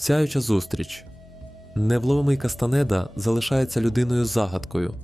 Сяюча зустріч. Невловимий Кастанеда залишається людиною загадкою.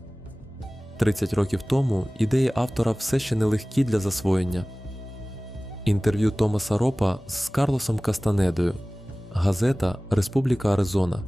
30 років тому ідеї автора все ще нелегкі для засвоєння. Інтерв'ю Томаса Ропа з Карлосом Кастанедою. Газета Республіка Аризона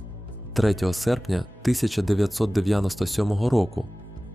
3 серпня 1997 року.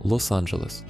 Лос-Анджелес.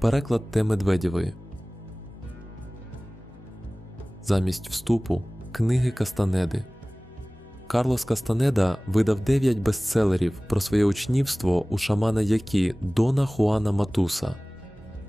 Переклад Т. Медведєвої. Замість вступу книги Кастанеди. Карлос Кастанеда видав 9 бестселерів про своє учнівство у шамана Які Дона Хуана Матуса.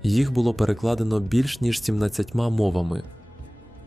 Їх було перекладено більш ніж 17 мовами.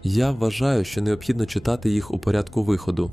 Я вважаю, що необхідно читати їх у порядку виходу,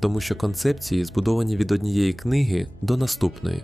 тому що концепції збудовані від однієї книги до наступної.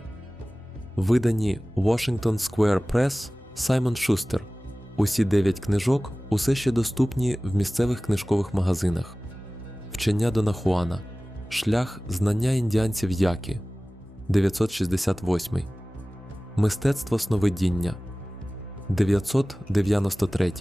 Видані Washington Square Press Саймон Шустер. Усі 9 книжок усе ще доступні в місцевих книжкових магазинах. Вчення Дона Хуана. Шлях знання індіанців Які 968. Мистецтво сновидіння 993.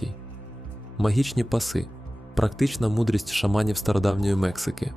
Магічні паси. Практична мудрість шаманів стародавньої Мексики.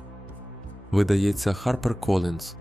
Видається Harper Collins.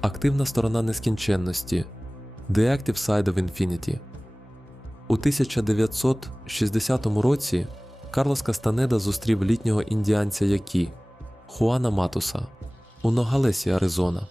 Активна сторона нескінченності. The Active Side of Infinity. У 1960 році Карлос Кастанеда зустрів літнього індіанця Які Хуана Матуса у Ногалесі, Аризона.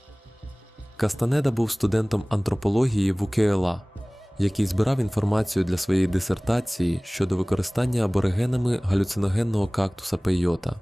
Кастанеда був студентом антропології в УКЛА, який збирав інформацію для своєї дисертації щодо використання аборигенами галюциногенного кактуса пейота.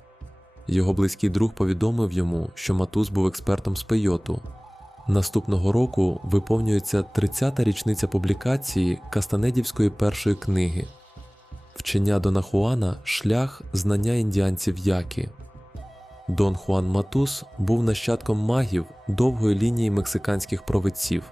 Його близький друг повідомив йому, що Матус був експертом з пейоту. Наступного року виповнюється 30-та річниця публікації Кастанедівської першої книги Вчення Дона Хуана Шлях знання індіанців Які. Дон Хуан Матус був нащадком магів довгої лінії мексиканських провидців.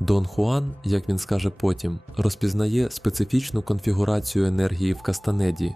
Дон Хуан, як він скаже потім, розпізнає специфічну конфігурацію енергії в Кастанеді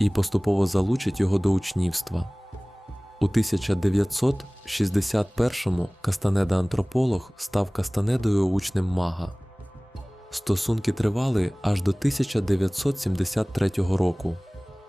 і поступово залучить його до учнівства. У 1961-му Кастанеда антрополог став Кастанедою учнем мага. Стосунки тривали аж до 1973 року,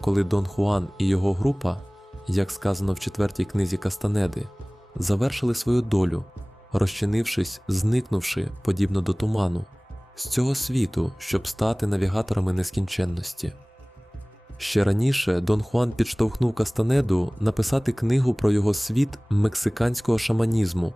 коли Дон Хуан і його група, як сказано в четвертій книзі Кастанеди, завершили свою долю, розчинившись, зникнувши, подібно до туману, з цього світу, щоб стати навігаторами нескінченності. Ще раніше Дон Хуан підштовхнув Кастанеду написати книгу про його світ мексиканського шаманізму,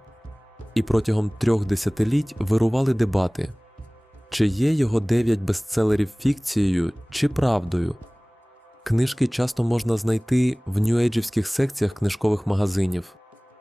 і протягом трьох десятиліть вирували дебати, чи є його дев'ять бестселерів фікцією чи правдою. Книжки часто можна знайти в ньюейджівських секціях книжкових магазинів,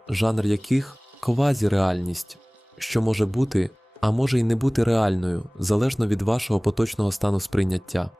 жанр яких квазіреальність, що може бути, а може й не бути реальною, залежно від вашого поточного стану сприйняття.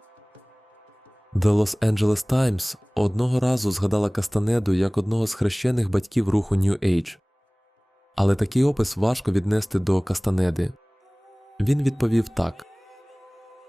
The Los Angeles Times одного разу згадала Кастанеду як одного з хрещених батьків руху New Age. Але такий опис важко віднести до Кастанеди. Він відповів так: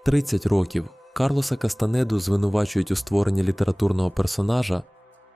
30 років Карлоса Кастанеду звинувачують у створенні літературного персонажа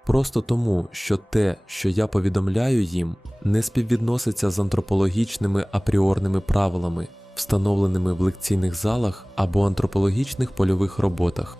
просто тому, що те, що я повідомляю їм, не співвідноситься з антропологічними апріорними правилами, встановленими в лекційних залах або антропологічних польових роботах.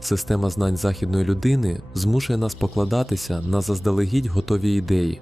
Система знань західної людини змушує нас покладатися на заздалегідь готові ідеї.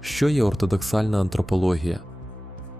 Що є ортодоксальна антропологія?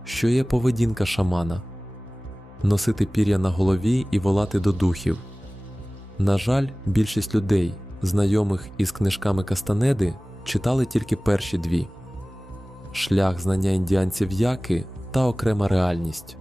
Що є поведінка шамана? Носити пір'я на голові і волати до духів. На жаль, більшість людей, знайомих із книжками Кастанеди, читали тільки перші дві Шлях знання індіанців Яки та окрема реальність.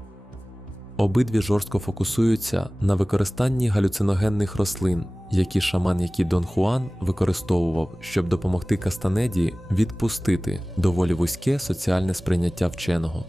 Обидві жорстко фокусуються на використанні галюциногенних рослин, які шаман Які Дон Хуан використовував, щоб допомогти Кастанеді відпустити доволі вузьке соціальне сприйняття вченого.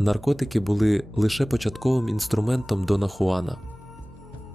Наркотики були лише початковим інструментом Дона Хуана.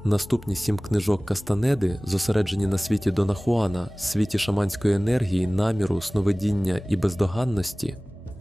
Наступні сім книжок Кастанеди, зосереджені на світі Дона Хуана, світі шаманської енергії, наміру, сновидіння і бездоганності,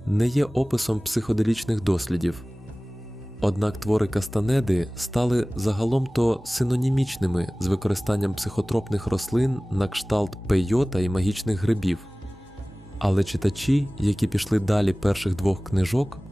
не є описом психоделічних дослідів. Однак твори Кастанеди стали загалом то синонімічними з використанням психотропних рослин на кшталт пейота і магічних грибів. Але читачі, які пішли далі перших двох книжок,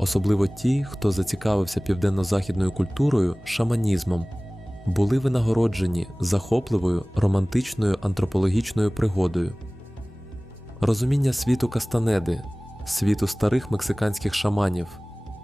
особливо ті, хто зацікавився південно-західною культурою, шаманізмом, були винагороджені захопливою романтичною антропологічною пригодою. Розуміння світу Кастанеди, світу старих мексиканських шаманів,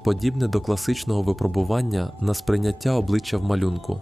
подібне до класичного випробування на сприйняття обличчя в малюнку.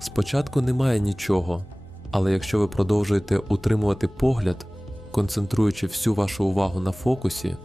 Спочатку немає нічого, але якщо ви продовжуєте утримувати погляд, концентруючи всю вашу увагу на фокусі,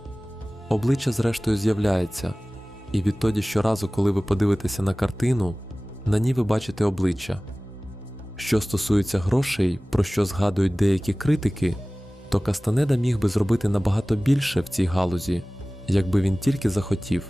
обличчя зрештою з'являється, і відтоді щоразу, коли ви подивитеся на картину, на ній ви бачите обличчя. Що стосується грошей, про що згадують деякі критики, то Кастанеда міг би зробити набагато більше в цій галузі, якби він тільки захотів.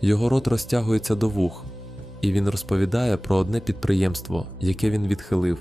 Його рот розтягується до вух, і він розповідає про одне підприємство, яке він відхилив.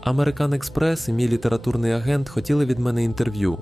Американ Експрес і мій літературний агент хотіли від мене інтерв'ю,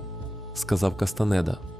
сказав Кастанеда.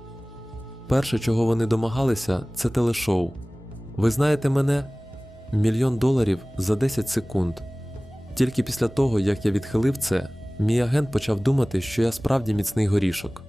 Перше, чого вони домагалися, це телешоу. Ви знаєте мене? Мільйон доларів за 10 секунд. Тільки після того, як я відхилив це, мій агент почав думати, що я справді міцний горішок.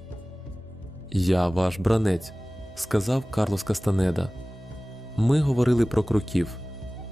Я ваш бранець, сказав Карлос Кастанеда. Ми говорили про круків.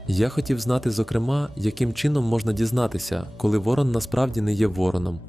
Я хотів знати, зокрема, яким чином можна дізнатися, коли ворон насправді не є вороном.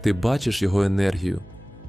Ти бачиш його енергію,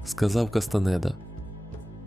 сказав Кастанеда.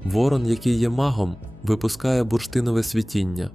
Ворон, який є магом, випускає бурштинове світіння.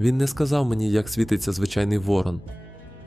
Він не сказав мені, як світиться звичайний ворон,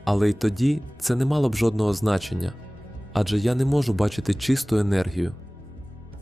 але й тоді це не мало б жодного значення адже я не можу бачити чисту енергію.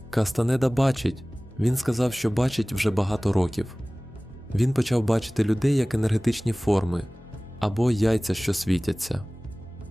Кастанеда бачить, він сказав, що бачить вже багато років. Він почав бачити людей як енергетичні форми або яйця, що світяться.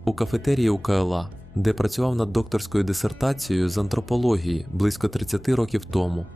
У кафетерії у КЛА, де працював над докторською дисертацією з антропології близько 30 років тому.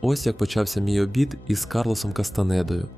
Ось як почався мій обід із Карлосом Кастанедою.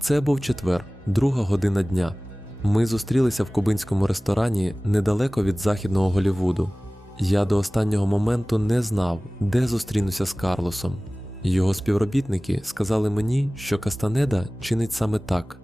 Це був четвер, друга година дня. Ми зустрілися в кубинському ресторані недалеко від західного Голівуду. Я до останнього моменту не знав, де зустрінуся з Карлосом. Його співробітники сказали мені, що Кастанеда чинить саме так.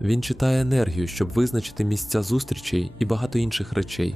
Він читає енергію, щоб визначити місця зустрічей і багато інших речей.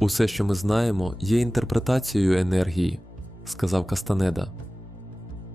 Усе, що ми знаємо, є інтерпретацією енергії, сказав Кастанеда.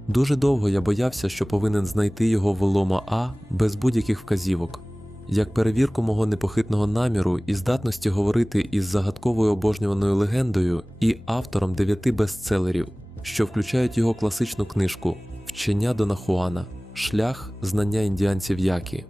Дуже довго я боявся, що повинен знайти його в Лома А без будь-яких вказівок, як перевірку мого непохитного наміру і здатності говорити із загадковою обожнюваною легендою і автором дев'яти бестселерів, що включають його класичну книжку Вчення Дона Хуана Шлях знання індіанців Які.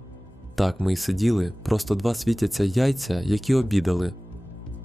Так ми й сиділи, просто два світяться яйця, які обідали.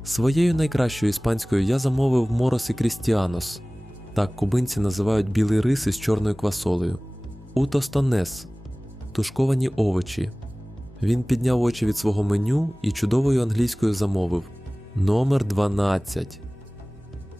Своєю найкращою іспанською я замовив морос і крістіанос. Так кубинці називають білий рис із чорною квасолею. Утостонес тушковані овочі. Він підняв очі від свого меню і чудовою англійською замовив Номер 12.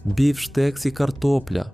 Бівштекс і картопля.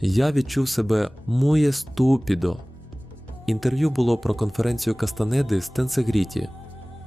Я відчув себе мує ступідо. Інтерв'ю було про конференцію Кастанеди з Тенсегріті,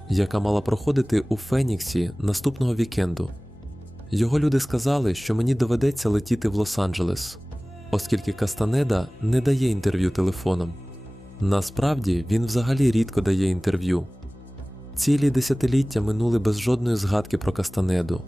яка мала проходити у Феніксі наступного вікенду. Його люди сказали, що мені доведеться летіти в Лос-Анджелес, оскільки Кастанеда не дає інтерв'ю телефоном. Насправді він взагалі рідко дає інтерв'ю. Цілі десятиліття минули без жодної згадки про Кастанеду.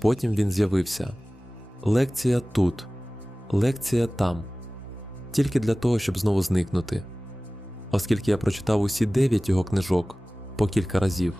Потім він з'явився. Лекція тут, лекція там, тільки для того, щоб знову зникнути. Оскільки я прочитав усі дев'ять його книжок по кілька разів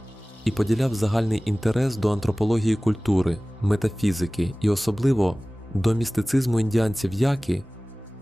і поділяв загальний інтерес до антропології культури, метафізики і особливо до містицизму індіанців Яки,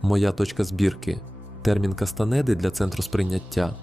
моя точка збірки, термін Кастанеди для центру сприйняття,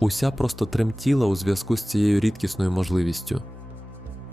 уся просто тремтіла у зв'язку з цією рідкісною можливістю.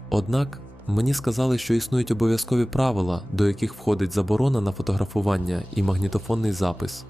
Однак мені сказали, що існують обов'язкові правила, до яких входить заборона на фотографування і магнітофонний запис.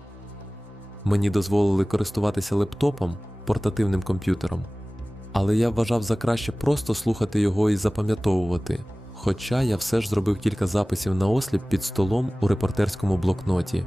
Мені дозволили користуватися лептопом, портативним комп'ютером, але я вважав за краще просто слухати його і запам'ятовувати. Хоча я все ж зробив кілька записів на осліп під столом у репортерському блокноті.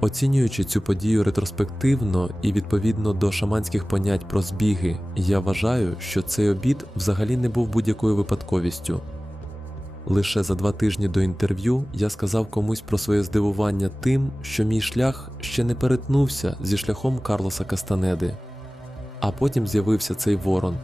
Оцінюючи цю подію ретроспективно і відповідно до шаманських понять про збіги, я вважаю, що цей обід взагалі не був будь-якою випадковістю. Лише за два тижні до інтерв'ю я сказав комусь про своє здивування тим, що мій шлях ще не перетнувся зі шляхом Карлоса Кастанеди. А потім з'явився цей ворон.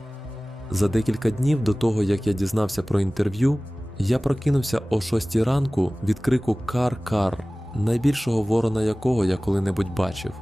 За декілька днів до того, як я дізнався про інтерв'ю, я прокинувся о 6 ранку від крику Кар-Кар, найбільшого ворона якого я коли-небудь бачив.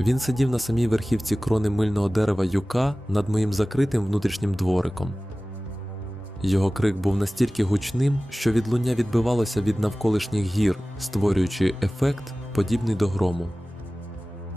він сидів на самій верхівці крони мильного дерева юка над моїм закритим внутрішнім двориком. Його крик був настільки гучним, що відлуння відбивалося від навколишніх гір, створюючи ефект, подібний до грому.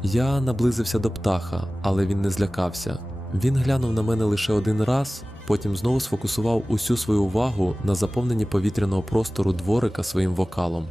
Я наблизився до птаха, але він не злякався. Він глянув на мене лише один раз, потім знову сфокусував усю свою увагу на заповненні повітряного простору дворика своїм вокалом.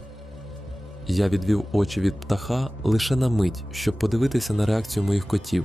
Я відвів очі від птаха лише на мить, щоб подивитися на реакцію моїх котів.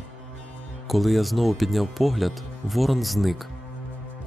Коли я знову підняв погляд, ворон зник.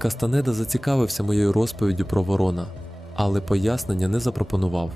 Кастанеда зацікавився моєю розповіддю про ворона, але пояснення не запропонував.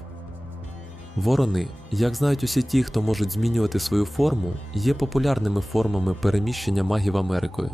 Ворони, як знають усі ті, хто можуть змінювати свою форму, є популярними формами переміщення магів Америкою.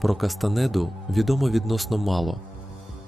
Про Кастанеду відомо відносно мало.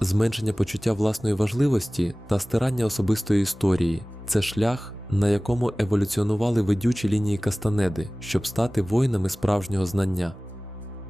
Зменшення почуття власної важливості та стирання особистої історії це шлях, на якому еволюціонували ведючі лінії Кастанеди, щоб стати воїнами справжнього знання.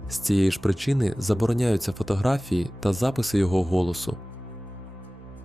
З цієї ж причини забороняються фотографії та записи його голосу.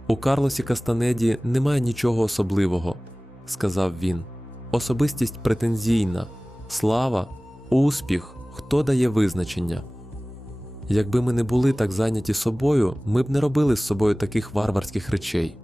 У Карлосі Кастанеді немає нічого особливого, сказав він. Особистість претензійна, слава, успіх, хто дає визначення. Якби ми не були так зайняті собою, ми б не робили з собою таких варварських речей.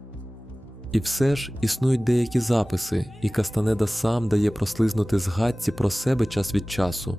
І все ж існують деякі записи, і Кастанеда сам дає прослизнути згадці про себе час від часу.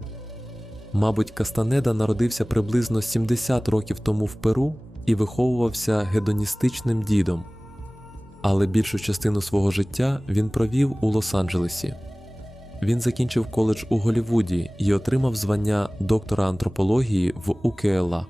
Мабуть, Кастанеда народився приблизно 70 років тому в Перу і виховувався гедоністичним дідом, але більшу частину свого життя він провів у Лос-Анджелесі. Він закінчив коледж у Голлівуді і отримав звання доктора антропології в УКЛА.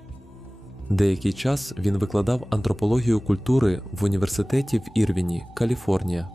Деякий час він викладав антропологію культури в університеті в Ірвіні, Каліфорнія.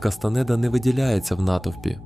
Кастанеда не виділяється в натовпі.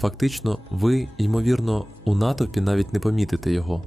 Фактично, ви, ймовірно, у натовпі навіть не помітите його.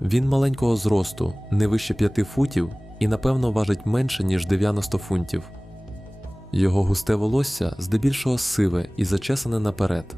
Він маленького зросту, не вище 5 футів і напевно важить менше, ніж 90 фунтів. Його густе волосся здебільшого сиве і зачесане наперед.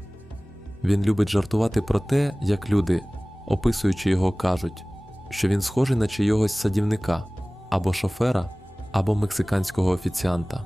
Він любить жартувати про те, як люди, описуючи його, кажуть, що він схожий на чийогось садівника або шофера, або мексиканського офіціанта.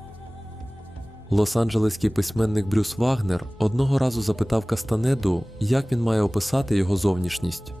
Лос-Анджелеський письменник Брюс Вагнер одного разу запитав Кастанеду, як він має описати його зовнішність.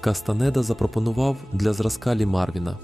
Кастанеда запропонував для зразка Лі Марвіна.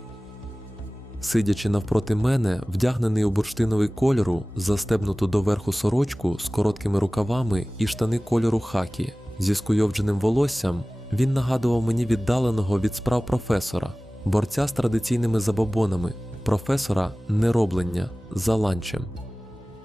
Сидячи навпроти мене, вдягнений у бурштиновий кольору, застебнуту доверху сорочку з короткими рукавами і штани кольору хакі зі скуйовдженим волоссям, він нагадував мені віддаленого від справ професора, борця з традиційними забобонами, професора нероблення за ланчем.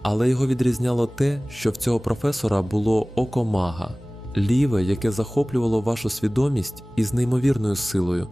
Але його відрізняло те, що в цього професора було око мага, ліве, яке захоплювало вашу свідомість із неймовірною силою.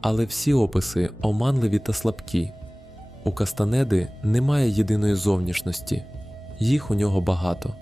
Але всі описи оманливі та слабкі. У Кастанеди немає єдиної зовнішності, їх у нього багато.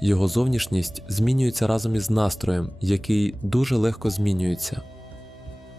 Його зовнішність змінюється разом із настроєм, який дуже легко змінюється.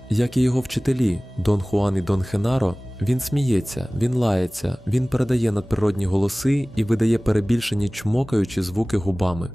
Як і його вчителі Дон Хуан і Дон Хенаро, він сміється, він лається, він передає надприродні голоси і видає перебільшені чмокаючі звуки губами.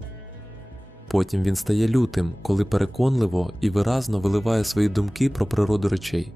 Потім він стає лютим, коли переконливо і виразно виливає свої думки про природу речей.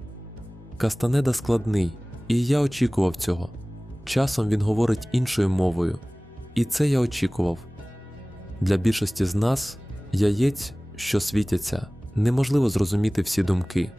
Кастанеда складний, і я очікував цього. Часом він говорить іншою мовою, і це я очікував. Для більшості з нас, яєць, що світяться, неможливо зрозуміти всі думки.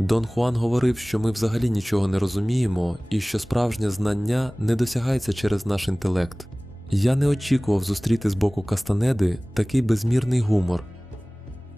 Дон Хуан говорив, що ми взагалі нічого не розуміємо і що справжнє знання не досягається через наш інтелект. Я не очікував зустріти з боку Кастанеди такий безмірний гумор.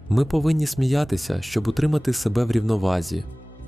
Ми повинні сміятися, щоб утримати себе в рівновазі,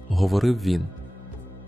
говорив він.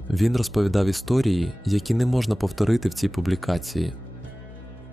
Він розповідав історії, які не можна повторити в цій публікації.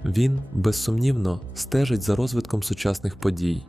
Він, безсумнівно, стежить за розвитком сучасних подій.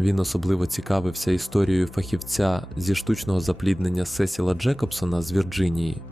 Він особливо цікавився історією фахівця зі штучного запліднення Сесіла Джекобсона з Вірджинії,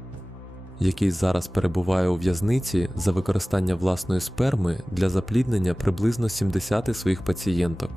який зараз перебуває у в'язниці за використання власної сперми для запліднення приблизно 70 своїх пацієнток.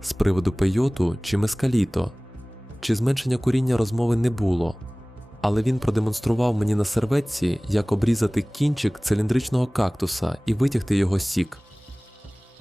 З приводу пейоту чи мескаліто, чи зменшення куріння розмови не було, але він продемонстрував мені на серветці, як обрізати кінчик циліндричного кактуса і витягти його сік.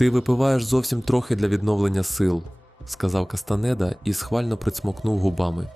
Ти випиваєш зовсім трохи для відновлення сил, сказав Кастанеда і схвально прицмокнув губами.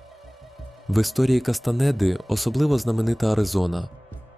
В історії Кастанеди особливо знаменита Аризона.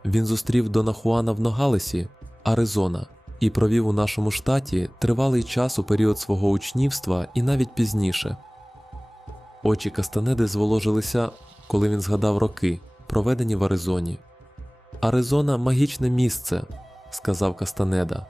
Він зустрів Дона Хуана в Ногалесі, Аризона, і провів у нашому штаті тривалий час у період свого учнівства і навіть пізніше. Очі Кастанеди зволожилися, коли він згадав роки, проведені в Аризоні. Аризона магічне місце, сказав Кастанеда.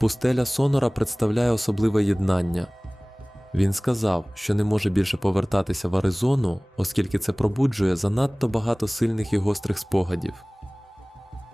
Пустеля Сонора представляє особливе єднання. Він сказав, що не може більше повертатися в Аризону, оскільки це пробуджує занадто багато сильних і гострих спогадів.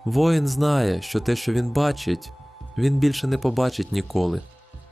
Воїн знає, що те, що він бачить, він більше не побачить ніколи,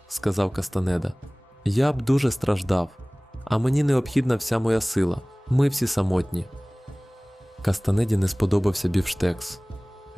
сказав Кастанеда. Я б дуже страждав, а мені необхідна вся моя сила. Ми всі самотні. Кастанеді не сподобався бівштекс.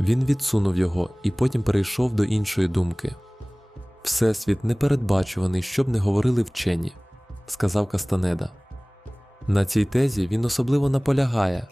Він відсунув його і потім перейшов до іншої думки. Всесвіт непередбачуваний, щоб не говорили вчені, сказав Кастанеда. На цій тезі він особливо наполягає,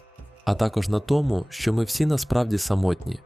а також на тому, що ми всі насправді самотні.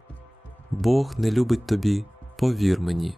Бог не любить тобі, повір мені.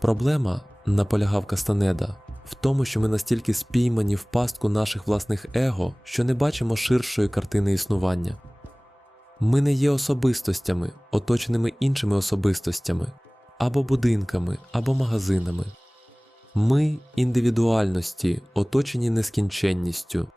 Проблема, наполягав Кастанеда, в тому, що ми настільки спіймані в пастку наших власних его, що не бачимо ширшої картини існування. Ми не є особистостями, оточеними іншими особистостями, або будинками, або магазинами. Ми індивідуальності, оточені нескінченністю.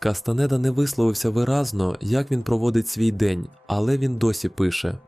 Кастанеда не висловився виразно, як він проводить свій день, але він досі пише.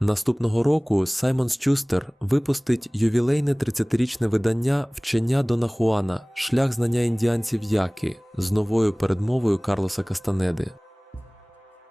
Наступного року Саймон Чустер випустить ювілейне 30-річне видання Вчення Дона Хуана Шлях знання індіанців Яки з новою передмовою Карлоса Кастанеди.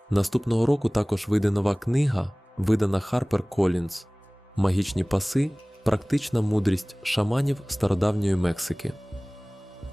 Наступного року також вийде нова книга, видана Харпер Колінз Магічні паси, практична мудрість шаманів стародавньої Мексики.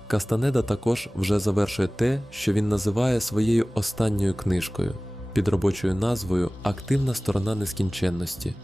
Кастанеда також вже завершує те, що він називає своєю останньою книжкою під робочою назвою Активна сторона нескінченності.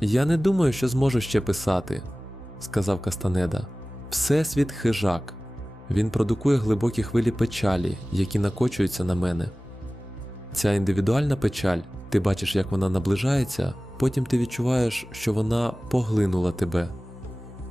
Я не думаю, що зможу ще писати, сказав Кастанеда. Всесвіт хижак. Він продукує глибокі хвилі печалі, які накочуються на мене. Ця індивідуальна печаль, ти бачиш, як вона наближається, потім ти відчуваєш, що вона поглинула тебе.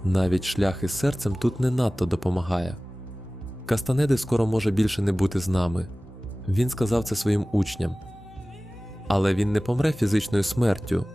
Навіть шлях із серцем тут не надто допомагає. Кастанеди скоро може більше не бути з нами. Він сказав це своїм учням. Але він не помре фізичною смертю,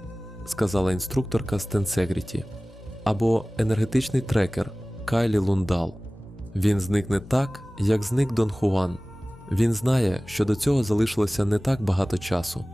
сказала інструкторка з Тенсегріті, або енергетичний трекер Кайлі Лундал. Він зникне так, як зник Дон Хуан. Він знає, що до цього залишилося не так багато часу.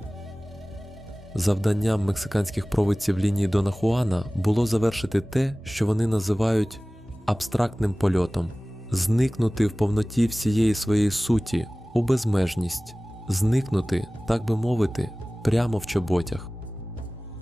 Завданням мексиканських провидців лінії Дона Хуана було завершити те, що вони називають абстрактним польотом, зникнути в повноті всієї своєї суті, у безмежність, зникнути, так би мовити, прямо в чоботях.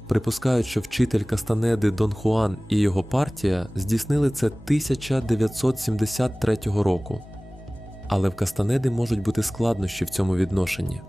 Припускають, що вчитель Кастанеди Дон Хуан і його партія здійснили це 1973 року. Але в Кастанеди можуть бути складнощі в цьому відношенні.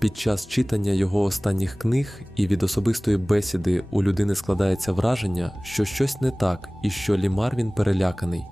Під час читання його останніх книг і від особистої бесіди у людини складається враження, що щось не так і що Лімар він переляканий.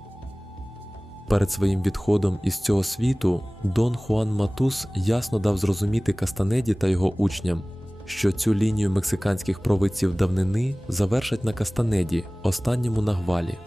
Перед своїм відходом із цього світу Дон Хуан Матус ясно дав зрозуміти Кастанеді та його учням, що цю лінію мексиканських провидців давнини завершать на Кастанеді, останньому нагвалі.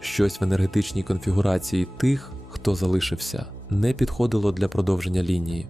Щось в енергетичній конфігурації тих, хто залишився, не підходило для продовження лінії.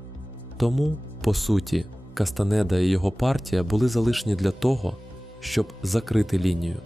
Тому, по суті, Кастанеда і його партія були залишені для того, щоб закрити лінію.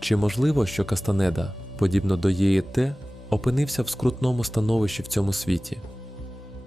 Чи можливо, що Кастанеда, подібно до ЄІТ, опинився в скрутному становищі в цьому світі?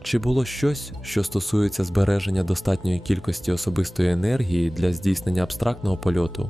Чи було щось, що стосується збереження достатньої кількості особистої енергії для здійснення абстрактного польоту,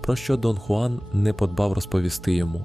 про що Дон Хуан не подбав розповісти йому?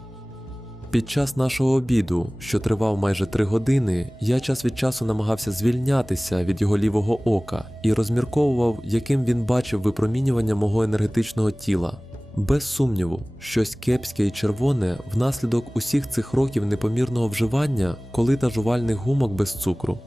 Під час нашого обіду, що тривав майже три години, я час від часу намагався звільнятися від його лівого ока і розмірковував, яким він бачив випромінювання мого енергетичного тіла. Без сумніву, щось кепське і червоне внаслідок усіх цих років непомірного вживання коли та жувальних гумок без цукру.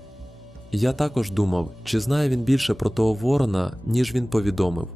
Я також думав, чи знає він більше про того ворона, ніж він повідомив.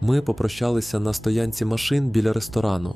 Ми попрощалися на стоянці машин біля ресторану.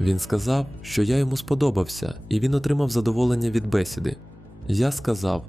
Він сказав, що я йому сподобався, і він отримав задоволення від бесіди. Я сказав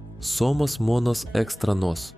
monos extra nos.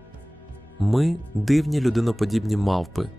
Ми дивні людиноподібні мавпи.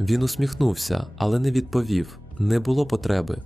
Він усміхнувся, але не відповів не було потреби.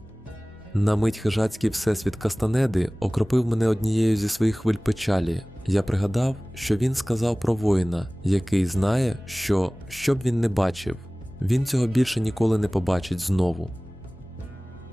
На мить хижацький всесвіт Кастанеди окропив мене однією зі своїх хвиль печалі, я пригадав, що він сказав про воїна, який знає, що, що б він не бачив, він цього більше ніколи не побачить знову.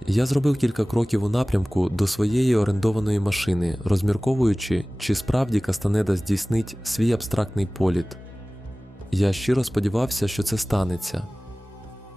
Я зробив кілька кроків у напрямку до своєї орендованої машини, розмірковуючи, чи справді Кастанеда здійснить свій абстрактний політ. Я щиро сподівався, що це станеться.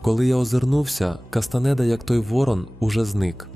Коли я озирнувся, Кастанеда, як той ворон, уже зник.